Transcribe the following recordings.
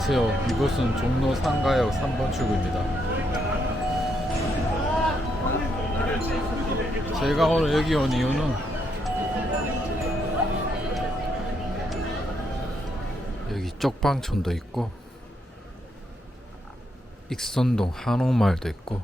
안녕하세요. 이곳은 종로 상가역 3번 출구입니다. 제가 오늘 여기 온 이유는 여기 쪽방촌도 있고 익선동 한옥마을도 있고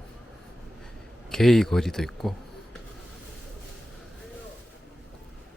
게이거리도 있고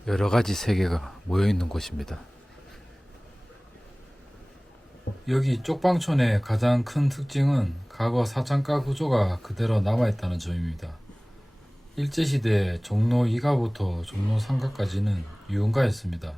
여러 가지 세계가 모여 있는 곳입니다. 여기 쪽방촌의 가장 큰 특징은 과거 사창가 구조가 그대로 남아있다는 점입니다. 일제시대 종로 2가부터 종로 3가까지는 유흥가였습니다.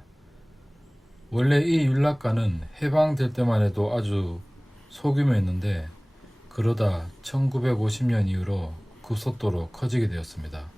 원래 이 율락가는 해방될 때만 해도 아주 소규모였는데 그러다 1950년 이후로 급속도로 커지게 되었습니다.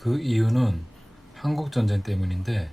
그 이유는 한국전쟁 때문인데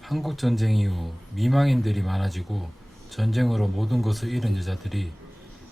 한국전쟁 이후 미망인들이 많아지고 전쟁으로 모든 것을 잃은 여자들이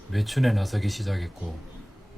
매춘에 나서기 시작했고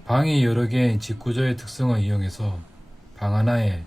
방이 여러 개인 직구조의 특성을 이용해서 방 하나에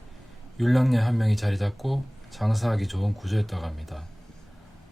율락녀 한 명이 자리 잡고 장사하기 좋은 구조였다고 합니다.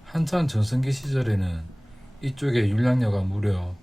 한참 전성기 시절에는 이쪽에 율락녀가 무려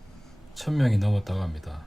천명이 넘었다고 합니다.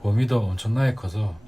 범위도 엄청나게 커서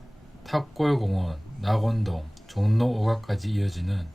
탑골공원, 낙원동, 종로 5가까지 이어지는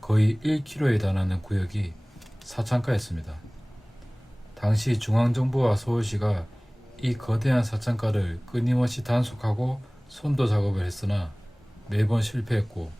거의 1km에 달하는 구역이 사창가였습니다. 당시 중앙정부와 서울시가 이 거대한 사창가를 끊임없이 단속하고 손도 작업을 했으나 매번 실패했고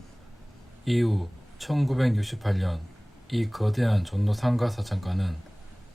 이후 1968년 이 거대한 종로 상가 사창가는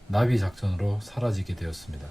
나비 작전으로 사라지게 되었습니다.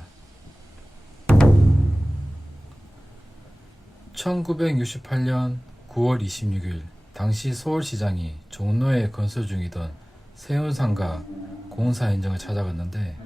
1968년 9월 26일 당시 서울시장이 종로에 건설 중이던 세운상가 공사 현장을 찾아갔는데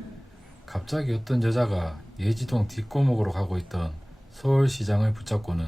갑자기 어떤 여자가 예지동 뒷골목으로 가고 있던 서울시장을 붙잡고는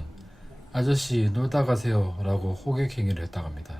아저씨 놀다 가세요 라고 호객 행위를 했다고 합니다.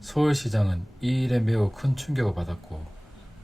서울시장은 이 일에 매우 큰 충격을 받았고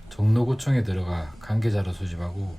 종로구청에 들어가 관계자를 소집하고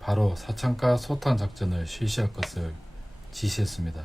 바로 사창가 소탕 작전을 실시할 것을 지시했습니다.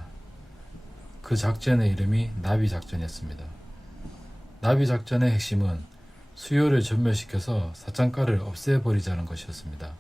그 작전의 이름이 나비 작전이었습니다. 나비 작전의 핵심은 수요를 전멸시켜서 사창가를 없애버리자는 것이었습니다.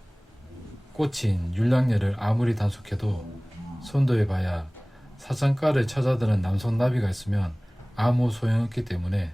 꽂힌 율락녀를 아무리 단속해도 손도해봐야 사창가를 찾아드는 남성 나비가 있으면 아무 소용없기 때문에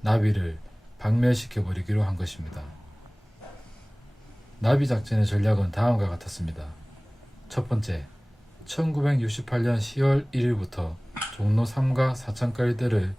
나비를 박멸시켜버리기로 한 것입니다. 나비 작전의 전략은 다음과 같았습니다. 첫 번째, 1968년 10월 1일부터 종로 3가 사창가 일대를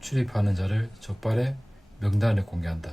출입하는 자를 적발해 명단을 공개한다.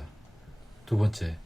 두 번째,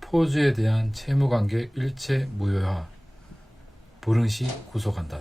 포주에 대한 채무관계 일체 무효화, 불응시 구속한다.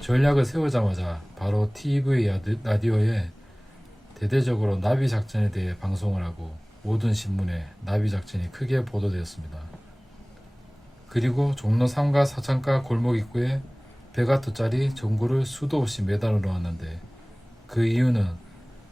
전략을 세우자마자 바로 TV 라디오에 대대적으로 나비 작전에 대해 방송을 하고 모든 신문에 나비 작전이 크게 보도되었습니다. 그리고 종로 3가 사창가 골목 입구에 베가토짜리 전구를 수도 없이 매달아 놓았는데 그 이유는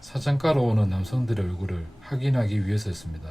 사창가로 오는 남성들의 얼굴을 확인하기 위해서였습니다.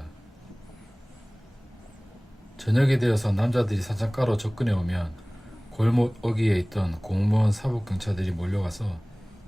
저녁이 되어서 남자들이 사창가로 접근해 오면 골목 어귀에 있던 공무원 사법경찰들이 몰려가서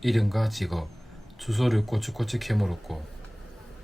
이름과 직업, 주소를 꼬치꼬치 캐물었고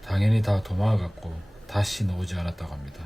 당연히 다 도망갔고 다시는 오지 않았다고 합니다.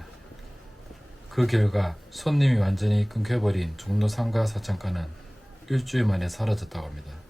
그 결과 손님이 완전히 끊겨버린 종로 상가 사창가는 일주일 만에 사라졌다고 합니다.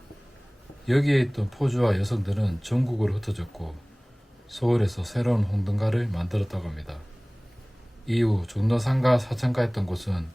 여기에 있던 포주와 여성들은 전국으로 흩어졌고 서울에서 새로운 홍등가를 만들었다고 합니다. 이후 종로 상가 사창가였던 곳은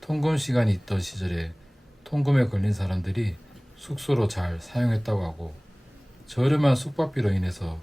통금 시간이 있던 시절에 통금에 걸린 사람들이 숙소로 잘 사용했다고 하고 저렴한 숙박비로 인해서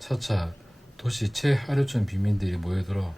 차차 도시 최하류층 빈민들이 모여들어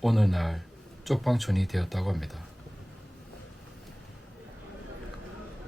오늘날 쪽방촌이 되었다고 합니다.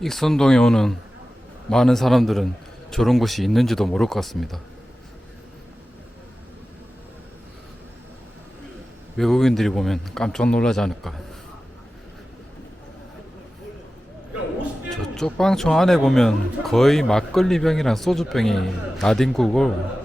익선동에 오는 많은 사람들은 저런 곳이 있는지도 모를 것 같습니다. 외국인들이 보면 깜짝 놀라지 않을까. 저 쪽방촌 안에 보면 거의 막걸리병이랑 소주병이 나뒹구고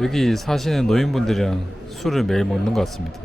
여기 사시는 노인분들이랑 술을 매일 먹는 것 같습니다.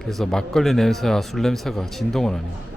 그래서 막걸리 냄새와 술 냄새가 진동을 하네요.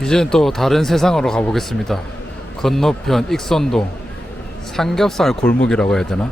이제는 또 다른 세상으로 가보겠습니다. 건너편 익선동 삼겹살 골목이라고 해야 되나?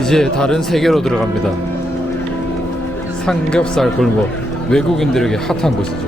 이제 다른 세계로 들어갑니다. 삼겹살 골목 외국인들에게 핫한 곳이죠.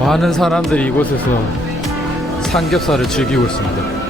많은 사람들이 이곳에서 삼겹살을 즐기고 있습니다.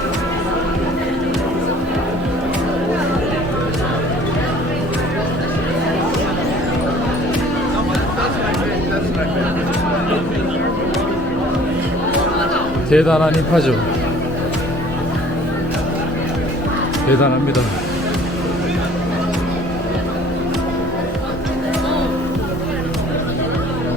대단한 인파죠. 대단합니다.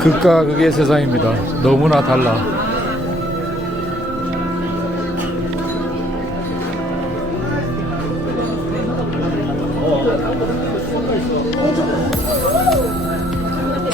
극과 극의 세상입니다. 너무나 달라.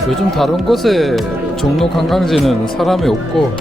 요즘 다른 곳에 종로 관광지는 사람이 없고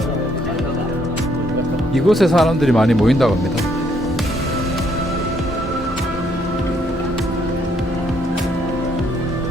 이곳에 사람들이 많이 모인다고 합니다.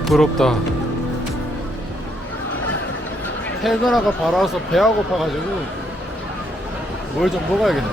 부럽다. 퇴근하고 바로 와서 배가 고파가지고 뭘 좀 먹어야겠네.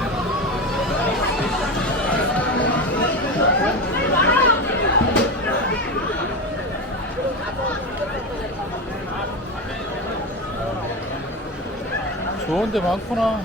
좋은 데 많구나.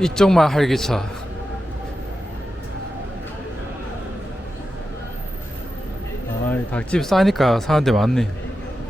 이쪽만 활기차. 아, 닭집 싸니까 사는 데 많네.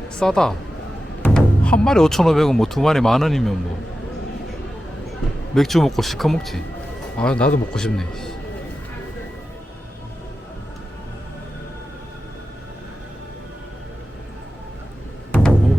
싸다. 한 마리 5,500원, 뭐 두 마리 만 원이면 뭐. 맥주 먹고 시커 먹지. 아, 나도 먹고 싶네.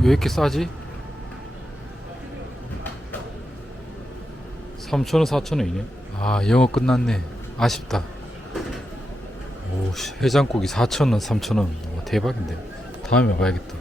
왜 이렇게 싸지? 3,000원, 4,000원이네. 아, 영어 끝났네. 아쉽다. 오, 씨, 해장국이 4,000원, 3,000원. 와, 대박인데. 다음에 와야겠다.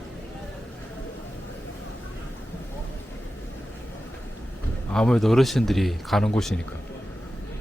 아무래도 어르신들이 가는 곳이니까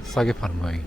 싸게 파는 모양이네.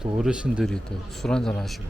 또 어르신들이 또 술 한잔 하시고.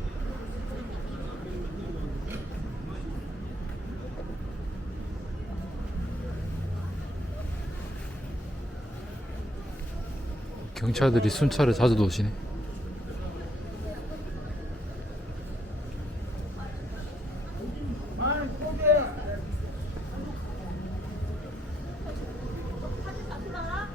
경찰들이 순찰을 자주 도시네.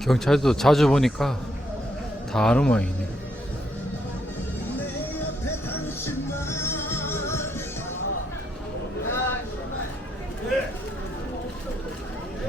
경찰도 자주 보니까 다 아는 모양이네.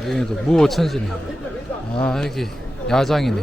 여기도 무어천지네. 아 여기 야장이네.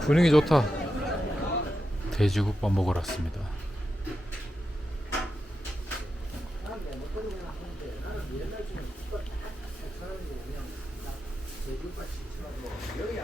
분위기 좋다. 돼지국밥 먹으러 왔습니다. 여기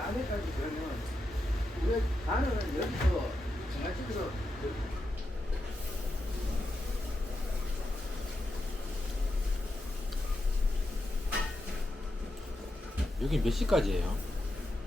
몇 시까지예요?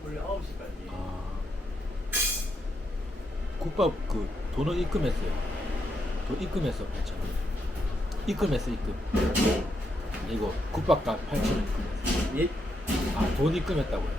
원래 9시까지. 아, 국밥 그 돈은 입금했어요. 돈 입금했어 8천 원. 입금했어 입금. 이거 국밥값 8천 원 입금했어. 예? 아 돈 입금했다고요.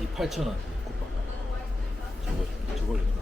이 8천 원 국밥값. 저거 저걸 이거.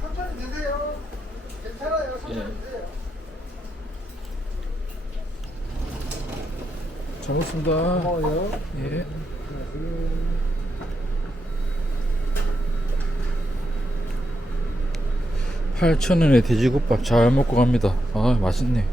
천천히 드세요. 괜찮아요. 천천히 예. 드세요. 잘 먹습니다. 고마워요. 예. 팔천 원에 돼지국밥 잘 먹고 갑니다. 아, 맛있네.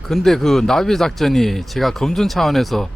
근데 그 나비 작전이 제가 검증 차원에서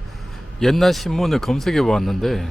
옛날 신문을 검색해 보았는데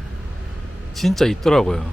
진짜 있더라고요.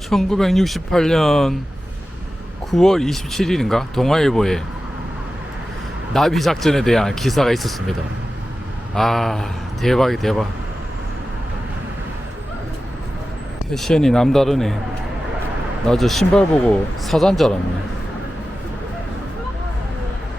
1968년 9월 27일인가 동아일보에 나비 작전에 대한 기사가 있었습니다. 아 대박이 대박. 패션이 남다르네. 나 저 신발 보고 사자인 줄 알았네.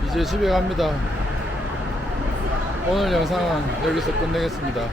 이제 집에 갑니다. 오늘 영상은 여기서 끝내겠습니다.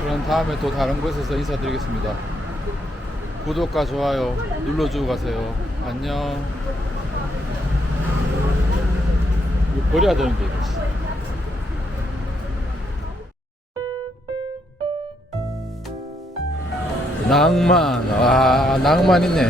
그럼 다음에 또 다른 곳에서 인사드리겠습니다. 구독과 좋아요 눌러주고 가세요. 안녕. 이거 버려야 되는데 이거. 낭만. 와 낭만 있네.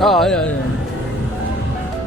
아 아니 아니.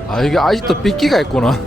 아 이게 아직도 삐끼가 있구나